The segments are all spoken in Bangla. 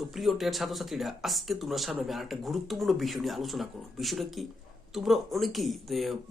তো প্রিয় টেট ছাত্রছাত্রীরা, আজকে তোমরা সামনে আমি আরেকটা গুরুত্বপূর্ণ বিষয় নিয়ে আলোচনা করো বিষয়টা কি? তোমরা অনেকেই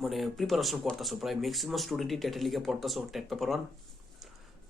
মানে প্রিপারেশন করতেছো, প্রায় ম্যাক্সিমাম স্টুডেন্টই টেটের লিখে পড়তেছো, TET paper one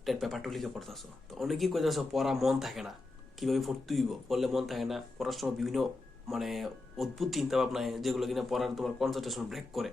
TET paper two লিগে পড়তেছো। তো অনেকেই কইতেছো পড়া মন থাকে না। কীভাবে পড়তে হইব? পড়লে মন থাকে না, পড়ার সময় বিভিন্ন মানে অদ্ভুত চিন্তা ভাবনায় যেগুলো কিনা পড়ার তোমার কনসেন্ট্রেশন ব্রেক করে।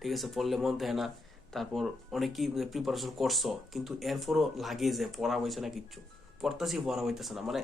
ঠিক আছে? পড়লে মন থাকে না, তারপর অনেকেই প্রিপারেশন করছ, কিন্তু এরপরও লাগে যে, পড়া হয়েছে না কিচ্ছু। পড়তাছি, পড়া হইতেছে না। মানে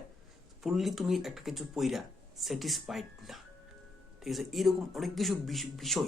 পড়লি তুমি একটা কিছু পইরা স্যাটিসফাইড না। ঠিক আছে? এরকম অনেক কিছু বিষ- বিষয়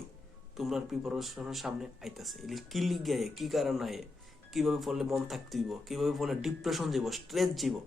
তোমার প্রিপারেশনের সামনে আইতাছে। এগুলি কি লিগে কি কারণ আয়ে? কীভাবে পড়লে মন থাকতে দিব কীভাবে পড়লে ডিপ্রেশন যাব স্ট্রেস যাব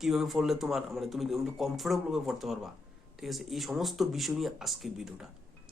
কীভাবে পড়লে তোমার মানে তুমি কমফোর্টেবল ভাবে পড়তে পারবা? ঠিক আছে? এই সমস্ত বিষয় নিয়ে আজকের ভিডিওটা।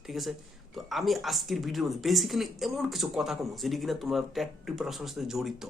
ঠিক আছে? তো আমি আজকের ভিডিওর মধ্যে বেসিক্যালি এমন কিছু কথা কমো যেটি কিনা তোমার ট্যাট প্রিপারেশনের সাথে জড়িত।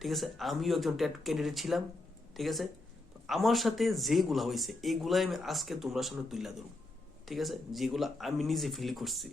ঠিক আছে? আমিও একজন ট্যাট ক্যান্ডিডেট ছিলাম। ঠিক আছে? আমার সাথে যেগুলা হয়েছে এইগুলাই আমি আজকে তোমরা সামনে তুলে ধরবো। ঠিক আছে? যেগুলো আমি নিজে ফিল করছি,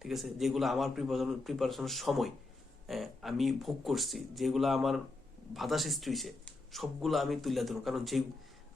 ঠিক আছে? যেগুলো আমার প্রিপারেশন প্রিপারেশনের সময় আমি ভোগ করছি, যেগুলো আমার বাধা সৃষ্টি হয়েছে, সবগুলো আমি তুলে ধরবো। কারণ যে,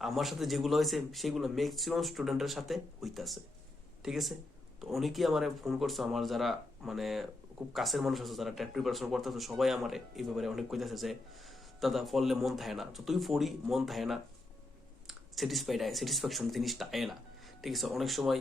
আমার সাথে যেগুলো হয়েছে, সেগুলো ম্যাক্সিমাম স্টুডেন্টের সাথে হইতাছে। ঠিক আছে? তো অনেকেই আমার ফোন করছে, আমার যারা মানে খুব কাছের মানুষ আছে, যারা ট্যাট প্রিপারেশন করতেছে, সবাই আমার এই ব্যাপারে অনেক কইতাছে যে, দাদা, পড়লে মন থাকে না। তো তুই পড়ি, মন থাকে না। স্যাটিসফাইড স্যাটিসফ্যাকশন জিনিসটা আয় না। ঠিক আছে, অনেক সময়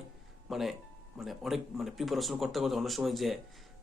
মানে মানে অনেক মানে প্রিপারেশন করতে করতে অনেক সময় যে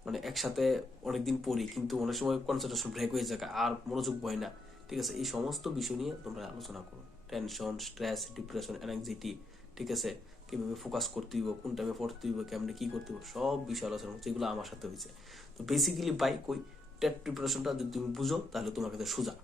মানে একসাথে অনেকদিন পড়ি, কিন্তু অনেক সময় কনসেন্ট্রেশন ব্রেক হয়ে যায়, আর মনোযোগ বয় না। ঠিক আছে, এই সমস্ত বিষয় নিয়ে তোমরা আলোচনা করো। টেনশন স্ট্রেস ডিপ্রেশন অ্যাংজাইটি ঠিক আছে, কীভাবে ফোকাস করতে হইব, কোন টাইমে পড়তে হইব, কেমনে কী করতে হইব, সব বিষয় আলোচনা যেগুলো আমার সাথে হয়েছে। তো বেসিক্যালি বাইক ওই টেট প্রিপারেশনটা যদি তুমি বুঝো, তাহলে তোমার কাছে সোজা।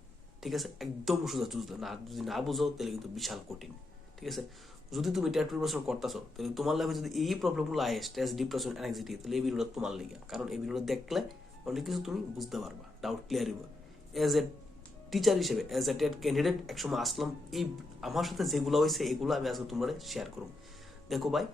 ঠিক আছে? একদম সোজা বুঝলে? না, যদি না বুঝো, তাহলে কিন্তু বিশাল কঠিন, ঠিক আছে? যদি তুমি টেট প্রিপারেশন করতেছো, তাহলে তোমার লাইফে যদি এই প্রবলেমগুলো আয় স্ট্রেস ডিপ্রেশন অ্যাংজাইটি তাহলে এই ভিডিওটা তোমার লেগে কারণ এই ভিডিওটা দেখলে অনেক কিছু তুমি বুঝতে পারবা ডাউট ক্লিয়ার হইব। এজ এ টিচার হিসেবে এজ এ টেট ক্যান্ডিডেট একসময় আসলাম, এই আমার সাথে যেগুলো হয়েছে, এগুলো আমি আজকে তোমরা শেয়ার করব। দেখো ভাই,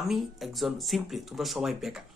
আমি একজন সিম্পলি তোমরা সবাই বেকার।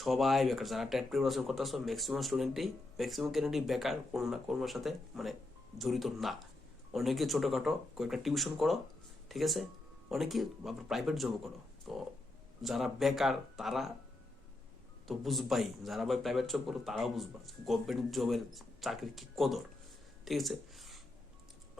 সবাই বেকার, যারা টেট প্রিপারেশন করতেছো ম্যাক্সিমাম স্টুডেন্টই ম্যাক্সিমাম ক্যান্ডিডেট বেকার, কোনো না কোনোর সাথে মানে জড়িত না। অনেকে ছোটখাটো কয়েকটা টিউশন করো, ঠিক আছে? অনেকে আবার প্রাইভেট জবও করো। তো যারা বেকার, তারা তো বুঝবাই। যারা ভাই প্রাইভেট জব করো, তারাও বুঝবা গভর্নমেন্ট জবের চাকরির কি কদর, ঠিক আছে?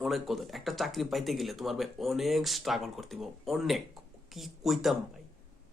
অনেক কদর। একটা চাকরি পাইতে গেলে তোমার ভাই অনেক স্ট্রাগল করতে অনেক। কি কইতাম ভাই?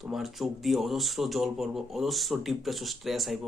তোমার চোখ দিয়ে অজস্র জল পড়ব, অজস্র ডিপ্রেশন স্ট্রেস আইব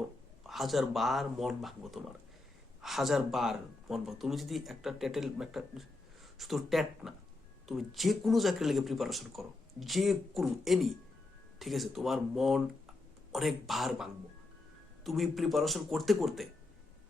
হাজার বার মন ভাঙবো তোমার হাজার বার মন ভাঙবো। তুমি যদি একটা টেটেল একটা শুধু টেট না, তুমি যে কোনো চাকরি লেগে প্রিপারেশন করো যে কোনো এনি ঠিক আছে, তোমার মন অনেক ভার ভাঙবো। তুমি প্রিপারেশন করতে করতে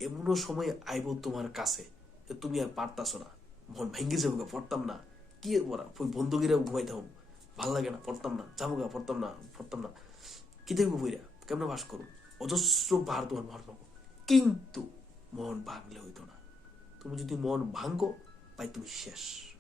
এমনও সময় আইব তোমার কাছে যে তুমি আর পারতাছো না, মন ভেঙে যাব, পড়তাম না, কি এর ওই বন্ধুগিরা ঘুমাইতাম ভালো লাগে না, পড়তাম না, যাব গা, পড়তাম না পড়তাম না। কি দেখব বইরা? কেমন বাস করুন অজস্র বার তোমার মন ভাঙো কিন্তু মন ভাঙলে হইতো না। তুমি যদি মন ভাঙ্গো ভাই তুমি শেষ।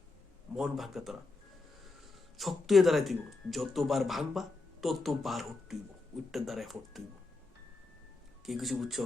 মন ভাঙতে না। শক্ত হয়ে দাঁড়াই দিব যতবার ভাঙবা, ততবার হট্টুইব ওইটার দ্বারাই হট্টুইব কি কিছু বুঝছ?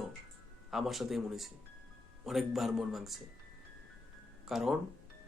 আমার সাথে এমন হয়েছে। অনেকবার মন ভাঙছে। কারণ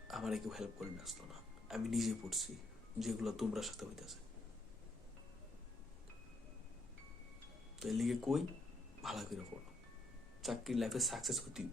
আমার কেউ হেল্প করে আসলো না। আমি নিজে পড়ছি। যেগুলো তোমরা সাথে হইতেছে। তো লিগে কই, ভালো করে পড়ো। চাকরির লাইফে সাকসেস হইতে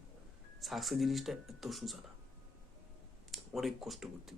সাকসেস জিনিসটা এত সোজা না। অনেক কষ্ট করতে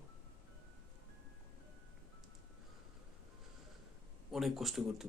অনেক কষ্ট করতে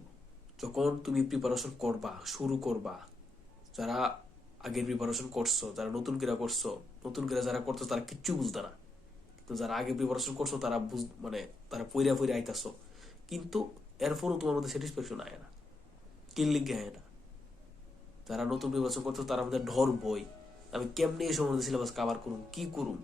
যখন তুমি প্রিপারেশন করবা, শুরু করবা, যারা আগের প্রিপারেশন করছ, যারা নতুন কিরা করছ, নতুন কিরা যারা করছ, তারা কিচ্ছু বুঝতে না। কিন্তু যারা আগে প্রিপারেশন করছ, তারা বুঝ মানে তারা পইরা পইরা আইতাছো। কিন্তু এরপরও তোমার মধ্যে স্যাটিসফ্যাকশন আয় না। কিল্লিগে আয় না। যারা নতুন প্রিপারেশন করছ, তার মধ্যে ঢর বই আমি কেমনে এই সময় সিলেবাস কাভার করুম, কি করুম?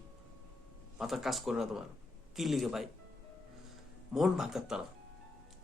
মাথা কাজ করে না তোমার। কি লিখে ভাই। মন ভাঙতে না।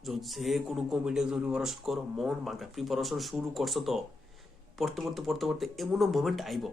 য- কোনো কমিটি প্রিপারেশন করো, মন ভাঙা। প্রিপারেশন শুরু করছ তো, পড়তে পড়তে পড়তে পড়তে এমনও মোমেন্ট আইব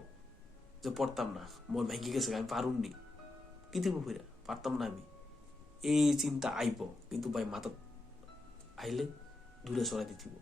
যে পড়তাম না। মন ভেঙে গেছে, আমি পারুমনি কি দিব ফিরে পারতাম না আমি। এই চিন্তা আইব, কিন্তু ভাই মাথা আইলে দূরে সরাই দিতিব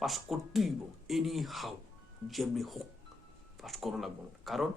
পাস করতেইব এনি হাউ যেমনি হোক, পাস করো লাগবো না। কারণ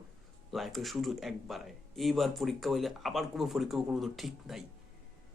লাইফের সুযোগ একবার আয়। এইবার পরীক্ষা হইলে আবার কোনো পরীক্ষা কোনো তো ঠিক নাই।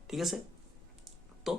ঠিক আছে? তো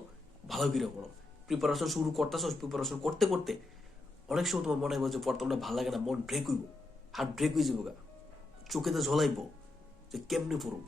ভালো করে পড়ো। প্রিপারেশন শুরু করতেছো প্রিপারেশন করতে করতে অনেক সময় তোমার মনে হয় যে পড়তাম না ভালো লাগে না, মন ব্রেক হইব। হার্ট ব্রেক হয়ে যাব গা। চোখেতে ঝলাইব। যে কেমনে পড়ুম?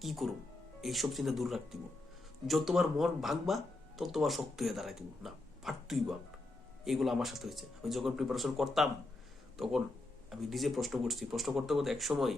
কি করুম? এইসব চিন্তা দূর রাখতিব যত তোমার মন ভাঙবা, তত তোমার শক্ত হয়ে দাঁড়াই দিব না, ফাটতুই বা এগুলো আমার সাথে হয়েছে। আমি যখন প্রিপারেশন করতাম, তখন আমি নিজে প্রশ্ন করছি। প্রশ্ন করতে করতে এক সময়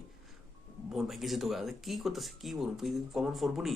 মন ভেঙে যেত কি করতেছে? কি বলুন কমন পড়ব নি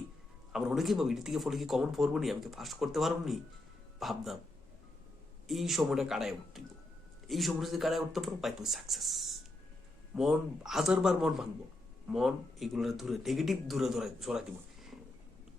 আমরা অনেকেই ভাবি, এটি ফলে কি কমন পড়ব নি আমি ফার্স্ট করতে পারব নি ভাবতাম, এই সময়টা কাটায় উঠতে এই সময়টা যদি কাটায় উঠতে পারো পাই সাকসেস মন, হাজারবার মন ভাঙবো। মন এগুলো দূরে নেগেটিভ দূরে ধরে সরাই দিব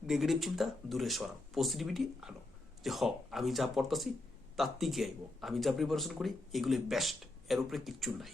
নেগেটিভ চিন্তা দূরে সরা পজিটিভিটি আনো যে হ, আমি যা পড়তাছি, তার থেকে আইব। আমি যা প্রিপারেশন করি এগুলি বেস্ট এর উপরে কিচ্ছু নাই।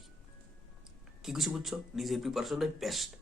কি কিছু বুঝছ? নিজের প্রিপারেশনটাই বেস্ট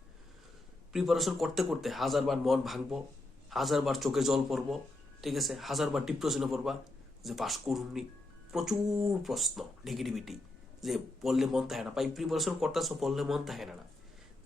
প্রিপারেশন করতে করতে হাজারবার মন ভাঙবো, হাজারবার চোখে জল পড়ব, ঠিক আছে? হাজারবার ডিপ্রেশনে পড়বা, যে পাশ করুননি। প্রচুর প্রশ্ন নেগেটিভিটি যে পড়লে মন থাকে না। পাই প্রিপারেশন করতেছো পড়লে মন থাকে না।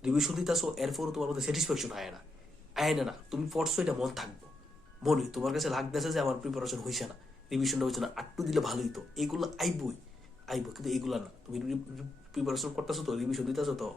রিভিশন দিতেছো এরপরও তোমার মধ্যে স্যাটিসফ্যাকশন আয় না। আয় না না, তুমি পড়ছো এটা মন থাকব। মনে, তোমার কাছে লাগতেছে যে আমার প্রিপারেশন হয়েছে না। রিভিশনটা হয়েছে না, আটটু দিলে ভালোই তো। এইগুলো আইবই, আইব, কিন্তু এইগুলা না। তুমি প্রিপারেশন করতেছো তো রিভিশন দিতেছো তো।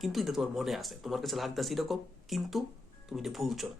কিন্তু এটা তোমার মনে আছে, তোমার কাছে লাগতেছে এরকম, কিন্তু তুমি এটা ভুলছো না।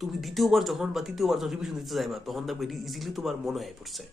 তুমি দ্বিতীয়বার যখন বা তৃতীয়বার যখন রিভিশন দিতে যাইবা, তখন দেখবে ইজিলি তোমার মনে হয়ে পড়ছে।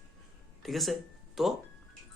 ঠিক আছে? তো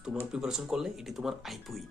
তোমার প্রিপারেশন করলে এটি তোমার আইবই।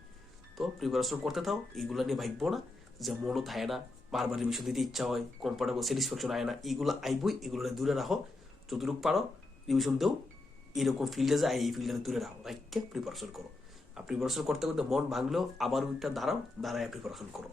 তো প্রিপারেশন করতে থাও এইগুলা নিয়ে ভাববো না। যে মনও থাকে না, বারবার রিভিশন দিতে ইচ্ছা হয় কমফোর্টেবল স্যাটিসফ্যাকশন আয় না এইগুলো আইবই এগুলো দূরে রাখো। যতটুকু পারো রিভিশন দেও। এরকম ফিল্ডে যায় এই ফিল্ডে দূরে রাখো। রাখকে প্রিপারেশন করো? আর প্রিপারেশন করতে করতে মন ভাঙলেও আবার ওইটা দাঁড়াও, দাঁড়ায় প্রিপারেশন করো।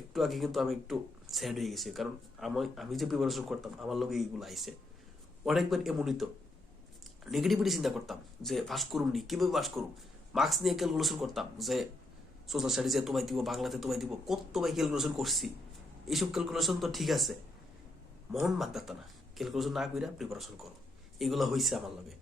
একটু আগে কিন্তু আমি একটু স্যাড হয়ে গেছি, কারণ আমি আমি যে প্রিপারেশন করতাম, আমার লোক এইগুলো আইসে। অনেকবার এমনই তো। নেগেটিভিটি চিন্তা করতাম যে পাস করুম নি? কীভাবে পাস করুম মার্কস নিয়ে ক্যালকুলেশন করতাম যে সোশ্যাল স্টাডিজে তোমায় দিব, বাংলাতে তোমায় দিব, কত ভাই ক্যালকুলেশন করছি? এইসব ক্যালকুলেশন তো ঠিক আছে। মন মানতে না। ক্যালকুলেশন না কইরা প্রিপারেশন করো। এগুলো হয়েছে আমার লগে।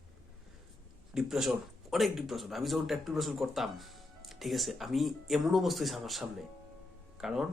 ডিপ্রেশন অনেক ডিপ্রেশন আমি যখন ট্যাপ প্রিপারেশন করতাম, ঠিক আছে, আমি এমন অবস্থা হয়েছে আমার সামনে। কারণ,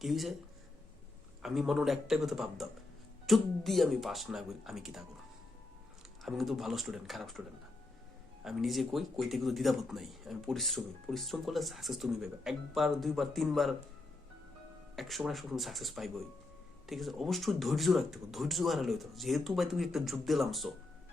কি হয়েছে আমি মনে মনে একটাই কথা ভাবতাম, যদি আমি পাস না করি, আমি কি তা করব? আমি কিন্তু ভালো স্টুডেন্ট খারাপ স্টুডেন্ট না। আমি নিজে কই, কইতে কিন্তু দ্বিধাবোধ নাই। আমি পরিশ্রমী। পরিশ্রম করলে সাকসেস তুমি পাবে একবার, দুইবার, তিনবার এক সময় এক সময় সাকসেস পাইবই। ঠিক আছে? অবশ্যই ধৈর্য রাখতে হবে। ধৈর্য হারালে হইতো যেহেতু ভাই তুমি একটা যুদ্ধে নামছো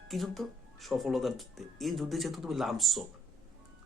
কি যুদ্ধ? সফলতার যুদ্ধে। এই যুদ্ধে যেহেতু তুমি নামছো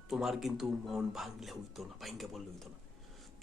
তোমার কিন্তু মন ভাঙলে হইতো না ভাঙ্গে বললে হইতো না।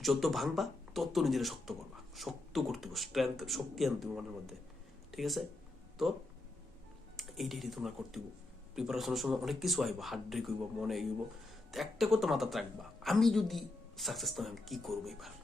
যত ভাঙবা, তত নিজেরা শক্ত করবা। শক্ত করতে হবে। স্ট্রেংথ শক্তি আনতে মনের মধ্যে। ঠিক আছে? তো, এইটাই তোমরা করতে প্রিপারেশনের সময় অনেক কিছু আইব হার্ট ব্রেক হইব, মনে হইব। তো একটা কথা মাথাতে রাখবা, আমি যদি সাকসেস না আমি কি করব এবার?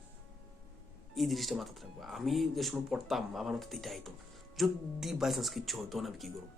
এই জিনিসটা মাথাতে রাখব। আমি যে সময় পড়তাম, আমার মাথাতে এটা আইতো। যদি বাই চান্স কিচ্ছু হতো তখন আমি কি করব?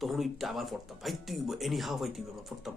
তখন ওইটা আবার পড়তাম। ভাই তুই এনি হাও ভাই তুই আমার পড়তাম।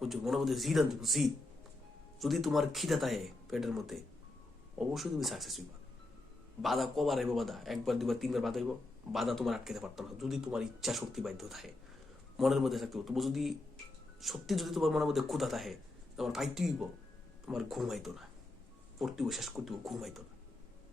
বুঝছ? মনে মধ্যে জিদ আনতে জিদ। যদি তোমার খিদা থাকে পেটের মধ্যে, অবশ্যই তুমি সাকসেস হইবা। বাধা কবার আইব বাধা? একবার, দুবার, তিনবার বাধা হইব বাধা তোমার আটকাতে পারতো না। যদি তোমার ইচ্ছা শক্তি বাধ্য থাকে, মনের মধ্যে থাকতে তবু যদি সত্যি যদি তোমার মনের মধ্যে ক্ষুধা থাকে, তোমার ভাই তুই তোমার ঘুম আইতো না। পড়তে শেষ করতে ঘুমাইতো না।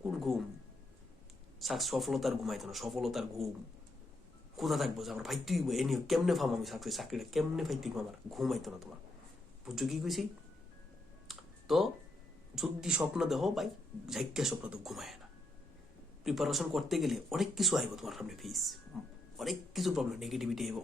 কোন ঘুম? সফলতার ঘুমাইতো না। সফলতার ঘুম। কোথা থাকব যে আমার ভাই তুই এ নিয়ে কেমনে ফাম আমি চাকরি চাকরিটা কেমনে ভাই তুই আমার? ঘুমাইতো না তোমার। বুঝছ কি কইছি? তো যদি স্বপ্ন দেহ ভাই ঝাইকা স্বপ্ন তো ঘুমায় না। প্রিপারেশন করতে গেলে অনেক কিছু আইব তোমার সামনে ফিস অনেক কিছু প্রবলেম নেগেটিভিটি আইব।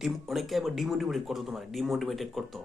ডিম অনেকে আবার ডিমোটিভেটেড করতো তোমার ডিমোটিভেটেড করতো।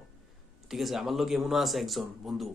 ঠিক আছে, আমার লোক এমনও আছে একজন বন্ধু,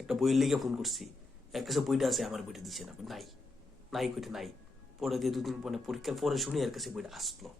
একটা বইয়ের লেগে ফোন করছি। এর কাছে বইটা আছে, আমার বইটা দিছে না, নাই নাই কইটা নাই। পরে দিয়ে দুদিন মানে পরীক্ষার পরে শুনি এর কাছে বইটা আসলো।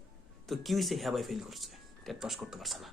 তো কি হয়েছে হ্যাঁ ভাই ফেল করছে টেট পাস করতে পারছে না।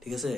ঠিক আছে,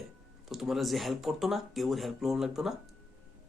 তো তোমার যে হেল্প করতো না কেউ হেল্প লোন লাগতো না,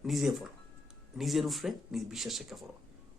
নিজে পড়ো। নিজের উপরে নিজে বিশ্বাস রেখে পড়ো।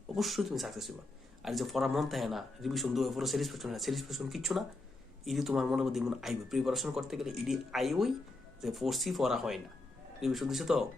অবশ্যই তুমি সাকসেস হইবা। আর যে পড়া মন থাকে না রিভিশন দেওয়া পড়ো স্যাটিসফ্যাকশন না স্যাটিসফ্যাকশন কিচ্ছু না, এটি তোমার মনে মধ্যে মনে আইবে। প্রিপারেশন করতে গেলে এটি আইবই যে ফোর্সি পড়া হয় না। রিভিশন দিছে তো,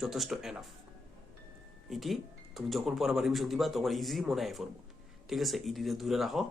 যথেষ্ট এনাফ এটি তুমি যখন পড়াবার রিভিশন দিবা, তখন ইজি মনে আয় পড়ব। ঠিক আছে? এটিতে দূরে রাখো।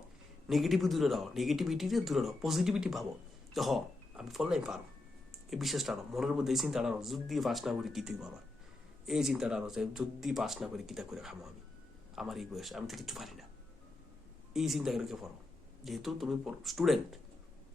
নেগেটিভ দূরে রাখো। নেগেটিভিটিতে দূরে রাখো। পজিটিভিটি ভাবো। যে হ, আমি আমি পারব। এই বিশ্বাসটা আনো। মনের মধ্যে এই চিন্তাটা আনো। যদি পাস না করি কি তুই আমার এই চিন্তাটা আনো যে যদি পাস না করি কিতা করে খামো আমি। আমার এই বয়সে, আমি তো কিছু পারি না। এই চিন্তা কে পড়ো যেহেতু তুমি স্টুডেন্ট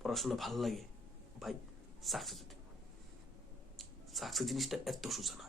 পড়াশোনা ভালো লাগে, ভাই সাকসেস সাকসেস জিনিসটা এত সোজা না।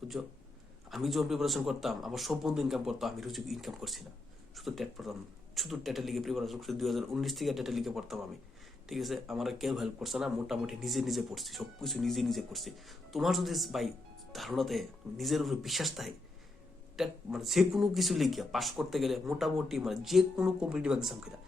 বুঝছ? আমি যখন প্রিপারেশন করতাম, আমার সব বন্ধু ইনকাম করতো, আমি রুচি ইনকাম করছি না। শুধু টেট পড়তাম, শুধু টেটের লিগে প্রিপারেশন করছি, দুই হাজার উনিশ থেকে টেটের লিগে পড়তাম আমি। ঠিক আছে? আমার কেউ হেল্প করছে না, মোটামুটি নিজে নিজে পড়ছি সব কিছু নিজে নিজে করছি। তোমার যদি ভাই ধারণাতে নিজের উপরে বিশ্বাস থাকে টেট মানে যে কোনো কিছু লিখিয়া পাস করতে গেলে মোটামুটি মানে যে কোনো কম্পিটিটিভ এক্সাম কিনা,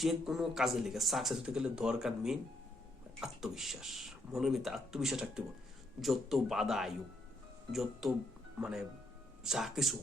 যে কোনো কাজে লিখে সাকসেস হতে গেলে দরকার মেন আত্মবিশ্বাস, মনের ভিতরে আত্মবিশ্বাস রাখতে হবে। যত বাধা আয়ু, যত মানে যা কিছু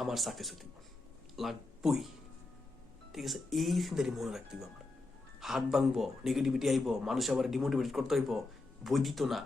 আমার সাকসেস হতে। লাগবই। ঠিক আছে? এই চিন্তাটি মনে রাখতে হবে আমার। হাত ভাঙবো নেগেটিভিটি আইব, মানুষ আবার ডিমোটিভেট করতে হইব বই দিত না,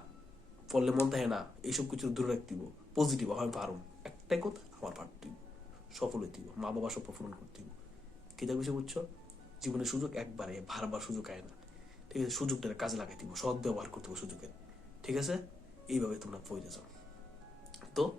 পড়লে মন থাকে না, এইসব কিছু দূরে রাখতে পজিটিভ আমি পারুম একটাই কথা? আমার পারতে হইব সফল হইতে মা বাবা স্বপ্ন পূরণ করতে কেটা কিছু বুঝছ? জীবনের সুযোগ একবারে বারবার সুযোগ আয় না। ঠিক আছে? সুযোগটা কাজে লাগাই দিব সদ ব্যবহার করতে হবে সুযোগের। ঠিক আছে? এইভাবে তোমরা পড়ে যাও। তো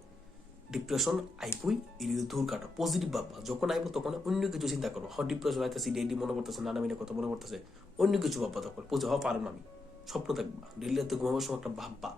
ডিপ্রেশন আইপুই এটি দূর কাটো। পজিটিভ ভাববা যখন আইবো তখন অন্য কিছু চিন্তা করব হ ডিপ্রেশন আইতেছি, ডেইলি মনে করতেছে নানা মিনে কথা মনে করতেছে অন্য কিছু ভাববা তখন। পুজো হওয়া পারব আমি। স্বপ্ন দেখবা। ডেইলি তো ঘুমাবার সময় একটা ভাববা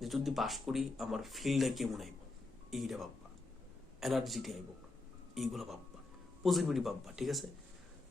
যে যদি পাস করি, আমার ফিলটা কেমন আইব? এইটা ভাববা। এনার্জিটি আইব। এইগুলো ভাববা। পজিটিভিটি ভাববা, ঠিক আছে?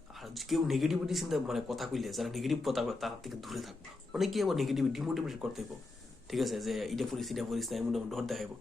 আর কেউ নেগেটিভিটি চিন্তা মানে কথা কইলে, যারা নেগেটিভ কথা কয়, তার থেকে দূরে থাকবা। অনেকে আবার নেগেটিভ ডিমোটিভেট করতে হইব, ঠিক আছে? যে এটা পড়িস এটা পড়িস না, এমন এমন ডর দেখাইব।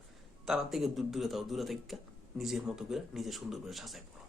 তারা থেকে দূর থাও দূরে থেকে নিজের মতো করে, নিজে সুন্দর করে সাজাই পড়ো।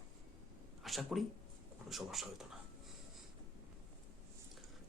আশা করি কোনো সমস্যা হইতো না।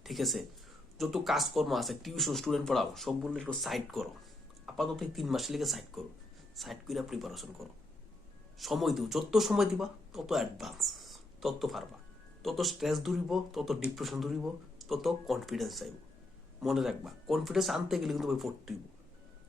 ঠিক আছে? যত কাজকর্ম আছে টিউশন স্টুডেন্ট পড়াও সবগুলো একটু সাইড করো। আপাতত তিন মাসের লেগে সাইড করো। সাইড করে প্রিপারেশন করো। সময় দিও। যত সময় দিবা, তত অ্যাডভান্স তত পারবা। তত স্ট্রেস দূরিব তত ডিপ্রেশন দূরিব তত কনফিডেন্স চাইব। মনে রাখবা কনফিডেন্স আনতে গেলে কিন্তু বই পড়তে হইব।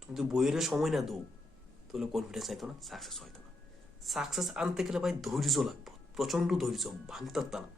তুমি যদি বইয়ের সময় না দৌ তাহলে কনফিডেন্স আইতো না সাকসেস হইতো না। সাকসেস আনতে গেলে ভাই ধৈর্য লাগবে, প্রচণ্ড ধৈর্য ভাঙতে পারত না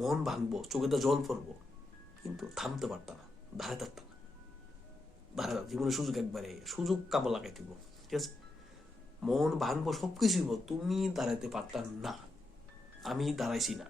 মন ভাঙবো চোখে জল পড়ব, কিন্তু থামতে পারত না ধারে থাকত না। ধারে জীবনে সুযোগ একবারে, সুযোগ কামো লাগাই দিব, ঠিক আছে? মন ভাঙবো সব কিছুই তুমি দাঁড়াইতে পারতাম না। আমি দাঁড়াইছি না।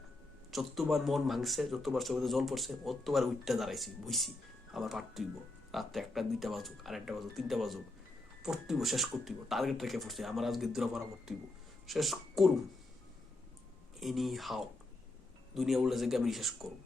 যতবার মন ভাঙছে, যতবার চোখে জল পড়ছে, অতবার উঠটা দাঁড়াইছি, বইছি। আমার পারতেইব রাত্রে একটা, দুইটা বাজুক, আর একটা বাজুক, তিনটা বাজুক। পড়তেইব শেষ করতেইব টার্গেট রেখে পড়ছে, আমার আজকে দূরা পড়া পড়তেইব শেষ করুন এনি হাও দুনিয়া বলে যে আমি শেষ করুন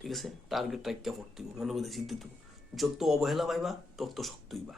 ঠিক আছে? টার্গেট রেখে পড়তেইব মনের মধ্যে দিব যত অবহেলা পাইবা, তত শক্ত হইবা।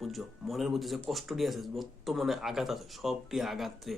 বুঝছ? মনের মধ্যে যে কষ্টটি আছে, বর্তমানে আঘাত আছে, সবটি আঘাতরে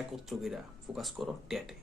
একত্র করে ফোকাস করো ট্যাটে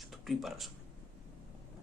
শুধু প্রিপারেশন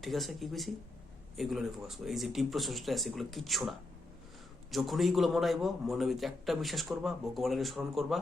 ঠিক আছে, কি কইছি? এগুলো নিয়ে ফোকাস করো। এই যে ডিপ্রেশন স্ট্রেস এগুলো কিচ্ছু না। যখন এইগুলো মনে আইব, মনের ভিতরে একটা বিশ্বাস করবা, ভগবানের স্মরণ করবা,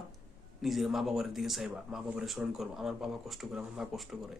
নিজের মা বাবার দিকে চাইবা মা বাবার স্মরণ করবা। আমার বাবা কষ্ট করে, আমার মা কষ্ট করে,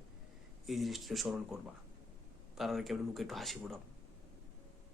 এই জিনিসটা স্মরণ করবা। তার আর কেমন মুখে একটু হাসি ফোটাম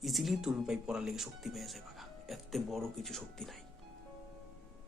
ইজিলি তুমি পাই পড়ার লেগে শক্তি পেয়ে যাবে এত বড় কিছু শক্তি নাই।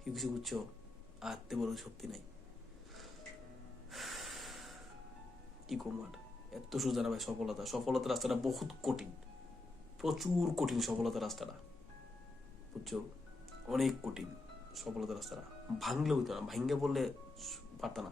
কিছু বুঝছ? আর বড় শক্তি নাই। কি করব? এত সোজা ভাই সফলতা। সফলতার রাস্তাটা বহুত কঠিন। প্রচুর কঠিন সফলতার রাস্তাটা। বুঝছ? অনেক কঠিন সফলতার রাস্তাটা। ভাঙলে হইতো না। ভাঙ্গে বললে পারত না।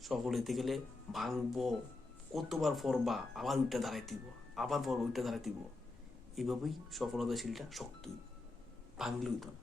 সফল হইতে গেলে ভাঙবো, কতবার পড়বা আবার উইটা দাঁড়াই দিব, আবার পড়বা উইটা দাঁড়াই দিব। এইভাবেই সফলতাশীলটা শক্তই ভাঙলে হইতো না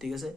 ঠিক আছে?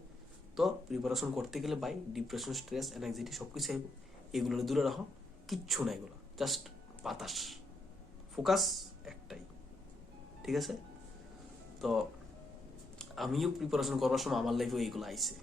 তো প্রিপারেশন করতে গেলে বাই ডিপ্রেশন স্ট্রেস অ্যাংজাইটি সব কিছু এগুলো দূরে রাখো, কিচ্ছু না এগুলো জাস্ট বাতাস। ফোকাস একটাই। ঠিক আছে? তো আমিও প্রিপারেশন করার সময় আমার লাইফেও এইগুলো আইসে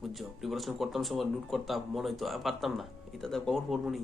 বুঝছ? প্রিপারেশন করতাম সময় নোট করতাম, মনে হইতো পারতাম না। এটাতে কখন পড়ব নি।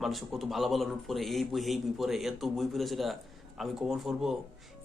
মানুষের কত ভালো ভালো নোট পড়ে, এই বই এই বই পড়ে, এত বই পড়ে সেটা আমি কখন পড়ব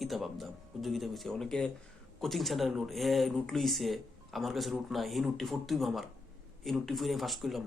ইতা ভাবতাম। বুঝছ গীতা অনেকে কোচিং সেন্টারে নোট এ নোট লইছে, আমার কাছে নোট নাই, এই নোটটি ফুটতেইব আমার। এই নোটটি ফুটে ফাঁস করলাম,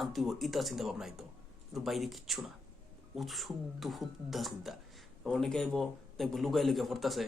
আনতেইব, ইতা চিন্তা ভাবনা হইতো কিন্তু বাইরে কিচ্ছু না। ও শুদ্ধ শুদ্ধ চিন্তা। অনেকে আইব, দেখব লুকাই লুকাই পড়তেছে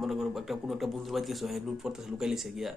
মনে করো একটা, কোনো একটা বন্ধুর বাড়ি গেছো হ্যাঁ নোট পড়তেছে, লুকাই লিছে গিয়া,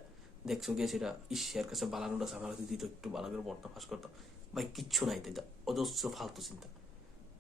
দেখছ গিয়া সেটা ঈশ্বর কাছে বালা নোট আছে আমার হাতে দিত একটু ভালো করে পড়তাম ফাঁস করতাম ভাই, কিচ্ছু নাই তাই অজস্র ফালতু চিন্তা।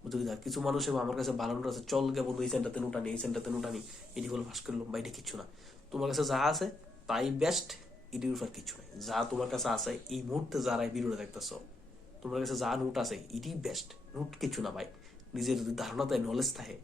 বুঝতে কি কিছু মানুষ আমার কাছে নোট আছে, চল গে বন্ধু, এই সেন্টারতে নোট আনি, এই সেন্টারতে নোট আনি। এটি বলে ফাঁস করলাম বা এটা কিচ্ছু না। তোমার কাছে যা আছে, তাই বেস্ট এটির উপর কিচ্ছু নাই। যা তোমার কাছে আছে, এই মুহূর্তে যারা এই ভিডিওটা দেখতেছো, তোমার কাছে যা নোট আছে এটি বেস্ট নোট কিছু না ভাই। নিজের যদি ধারণা দেয় নলেজ থাকে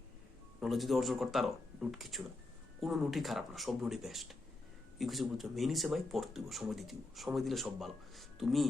নলেজ যদি অর্জন করতে পারো, নোট কিছু না। কোনো নোটই খারাপ না, সব নোটই বেস্ট এই কিছু বুঝছ মেন হিসেবে ভাই, পড়তে সময় দিতে। সময় দিলে সব ভালো। তুমি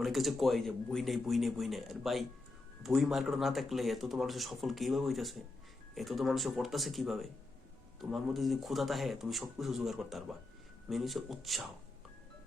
অনেকে যে কয় যে, বই নেই বই নেই বই নেই। আর ভাই বই মার্কেটে না থাকলে এত তো মানুষের সফল কীভাবে হইতেছে? এত তো মানুষের পড়তেছে কীভাবে? তোমার মধ্যে যদি ক্ষুধা থাকে, তুমি সব কিছু জোগাড় করতে পারবা। মেন হচ্ছে উৎসাহ।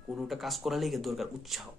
কোনোটা কাজ করার লেগে দরকার উৎসাহ।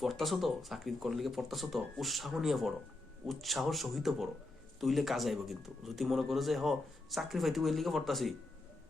পড়তাছো তো, চাকরি করার লেগে পড়তাছো তো, উৎসাহ নিয়ে পড়ো। উৎসাহর সহিত পড়ো। তুইলে কাজ আইব কিন্তু। যদি মনে করো যে, হ, চাকরি পাইতে ওই লিগে পড়তাছি,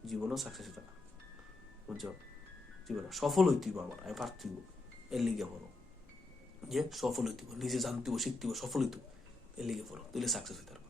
জীবনও সাকসেস না বুঝছ? জীবনে সফল হইতেইব আমার, আমি পারতেইব এর লিগে পড়ো। যে সফল হইতেইব নিজে জানতেইব শিখতেইব সফল হইতেইব এর লিগে পড়ো তুইলে সাকসেস হইতে পারব।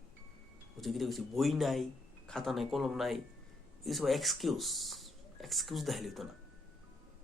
বুঝছ কি দেখছি, বই নাই, খাতা নাই, কলম নাই এসব এক্সকিউজ এক্সকিউজ দেখাইলে তো না।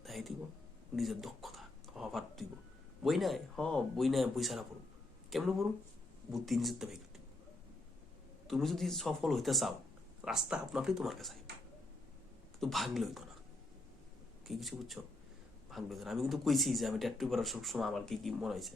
দেখাই দিব, নিজের দক্ষতা, হওয়ার দিব। বই নাই, হ, বই নাই, বই ছাড়া পড়ো। কেমনে পড়ো? বুদ্ধি নিজের তো ভেঙে তুমি যদি সফল হইতে চাও, রাস্তা আপনা আপনি তোমার কাছে আইবে। কিন্তু ভাঙলে হইতো না। কি কিছু বুঝছ? না আমি কিন্তু কইছি যে আমি ট্যাটু করার সব সময় আমার কি কি মনে হয়েছে।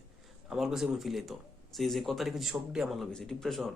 আমার কাছে এমন ফিল হইতো যে যে কথাটা কিছু সবটি আমার লাগেছে ডিপ্রেশন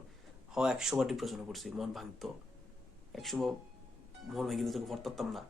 হ একশো বার ডিপ্রেশনে পড়ছি, মন ভাঙতো। একশো বার মন ভেঙে তোকে পড়তাম না।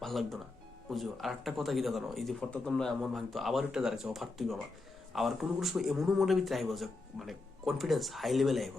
ভালো লাগতো না বুঝো আর একটা কথা কি জানো? এই যে পড়তাম না, মন ভাঙতো, আবার একটা দাঁড়াচ্ছে অফার তুই আমার। আবার কোনো কোনো সময় এমনও মনে ভিতরে আইব যে মানে কনফিডেন্স হাই লেভেলে আইব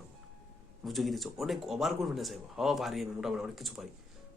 বুঝে কি দিচ্ছ অনেক ওভার কনফিডেন্স আইব হওয়া পারি আমি, মোটামুটি অনেক কিছু পারি।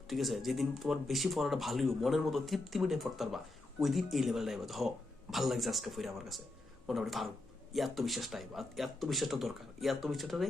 ঠিক আছে? যেদিন তোমার বেশি পড়াটা ভালোই মনের মতো তৃপ্তি মিটে পড়তে পারবা ওই দিন এই লেভেলটা আইব হ ভালো লাগছে আজকে ফিরে আমার কাছে। মোটামুটি পারো এই আত্মবিশ্বাসটা আইব এই আত্মবিশ্বাসটা দরকার। এই আত্মবিশ্বাসটারে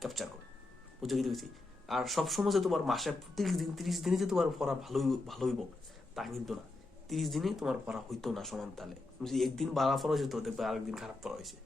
ক্যাপচার করো। বুঝে কি দিয়েছি আর সবসময় যে তোমার মাসে তিরিশ দিন, তিরিশ দিনে যে তোমার পড়া ভালো হইব- ভালো হইব তা কিন্তু না। তিরিশ দিনে তোমার পড়া হইতো না সমান তালে। তুমি একদিন বাড়া পড়া যেত দেখবে আরেকদিন খারাপ পড়া হয়েছে।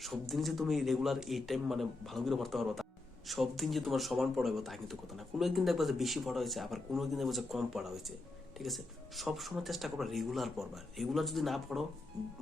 সব দিন যে তুমি রেগুলার এই টাইম মানে ভালো করে পড়তে পারব তা সব দিন যে তোমার সমান পড়াবো তা কিন্তু কথা না। কোনো একদিন দেখবা যে বেশি পড়া হয়েছে, আবার কোনো একদিন দেখবা যে কম পড়া হয়েছে। ঠিক আছে? সব সময় চেষ্টা করবা রেগুলার পড়বা। রেগুলার যদি না পড়ো,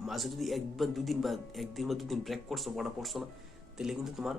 মাঝে যদি একবার দুদিন বা একদিন বা দুদিন ব্রেক করছ, পড়া পড়ছো না, তাহলে কিন্তু তোমার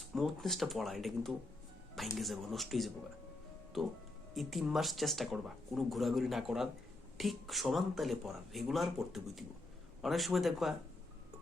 স্মুথনেসটা পড়া, এটা কিন্তু ভাঙ্গে যাব, নষ্ট হয়ে যাব। তো এই তিন মাস চেষ্টা করবা, কোনো ঘোরাঘুরি না করার, ঠিক সমান তালে পড়ার রেগুলার পড়তে বই দিব। অনেক সময় দেখবা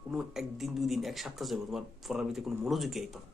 কোনো একদিন দুই দিন এক সপ্তাহ যাব তোমার পড়ার ভিতরে কোনো মনোযোগী আইতো না।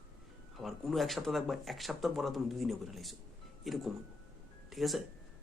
আবার কোনো এক সপ্তাহ দেখবা এক সপ্তাহ পড়া তুমি দুই দিনে করে লাইছো। এরকম ঠিক আছে?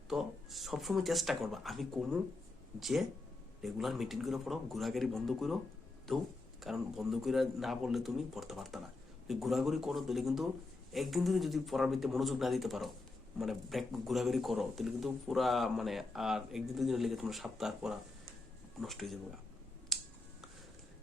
তো সবসময় চেষ্টা করবা। আমি কমু যে রেগুলার মিটিং করে পড়ো, ঘোরাঘুরি বন্ধ করো, তো কারণ বন্ধ করে না পড়লে তুমি পড়তে পারতা না। তুমি ঘোরাঘুরি করো, তাহলে কিন্তু একদিন তুমি যদি পড়ার ভিত্তিতে মনোযোগ না দিতে পারো মানে ব্যাক ঘোরাঘুরি করো, তাহলে কিন্তু পুরা মানে আর একদিন দুদিন লেগে তোমার সপ্তাহ পড়া নষ্ট হয়ে যাবে।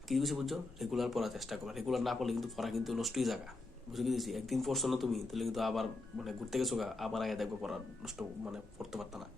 কি কিছু বুঝছ? রেগুলার পড়ার চেষ্টা করো রেগুলার না পড়লে কিন্তু পড়া কিন্তু নষ্টই জায়গা বুঝে গেছি একদিন পড়ছো না তুমি, তাহলে কিন্তু আবার মানে ঘুরতে গেছো আবার আগে দেখব পড়া নষ্ট মানে পড়তে পারতো না।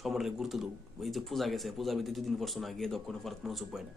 সময়টা গুরুত্ব দেবো এই যে পূজা গেছে, পূজা ভিতরে দুদিন পড়ছো না, গিয়ে দক্ষিণে পড়ার মনোযোগ পায় না।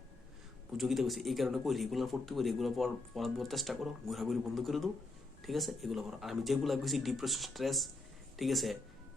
পুজো গীতে গেছি এই কারণে কই রেগুলার পড়তে হবে রেগুলার পড়ার পড়ার চেষ্টা করো, ঘোরাঘুরি বন্ধ করে দাও, ঠিক আছে? এগুলো করো। আমি যেগুলো গেছি ডিপ্রেশন স্ট্রেস ঠিক আছে?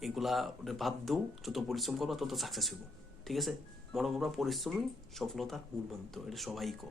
এগুলা বাদ দাও, যত পরিশ্রম করবা তত সাকসেস হইব, ঠিক আছে? মনে করবা পরিশ্রমই সফলতার মূল মন্ত্র, এটা সবাই কো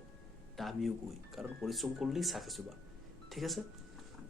এটা আমিও কই, কারণ পরিশ্রম করলেই সাকসেস হইবা, ঠিক আছে?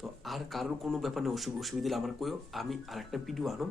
তো আর কারোর কোনো ব্যাপার নেই অসুবিধা হলে আমার কইও, আমি আর একটা ভিডিও আনো।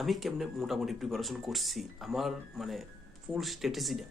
আমি কেমনে মোটামুটি প্রিপারেশন করছি, আমার মানে ফুল স্ট্র্যাটেজিটা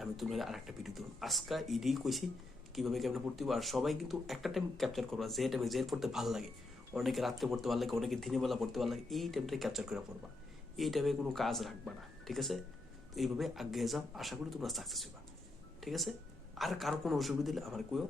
আমি তোমার আর একটা ভিডিও দেবো আজকা এটাই কইছি, কীভাবে কেমনে পড়তে হবে। আর সবাই কিন্তু একটা টাইম ক্যাপচার করবা, যে টাইমে যে পড়তে ভালো লাগে। অনেকে রাত্রে পড়তে ভালো লাগে, অনেকে দিনের বেলা পড়তে ভালো লাগে। এই টাইমটাই ক্যাপচার করে পড়বা। এই টাইমে কোনো কাজ রাখবা না, ঠিক আছে? তো এইভাবে আগে যাও, আশা করি তোমরা সাকসেস হইবা। ঠিক আছে? আর কারও কোনো অসুবিধা হলে আমার কইও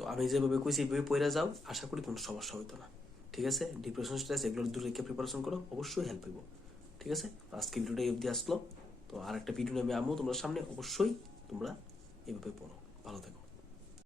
তো আমি যেভাবে কইছি এইভাবে পড়ে যাও, আশা করি কোনো সমস্যা হইতো না। ঠিক আছে? ডিপ্রেশন স্ট্রেস এগুলোর দূরে রেখে প্রিপারেশন করো, অবশ্যই হেল্প হইব। ঠিক আছে? আজকে ভিডিওটা অবধি আসলো। তো আর একটা ভিডিও আমি আমো সামনে অবশ্যই তোমরা এভাবে পড়ো। ভালো থেকো।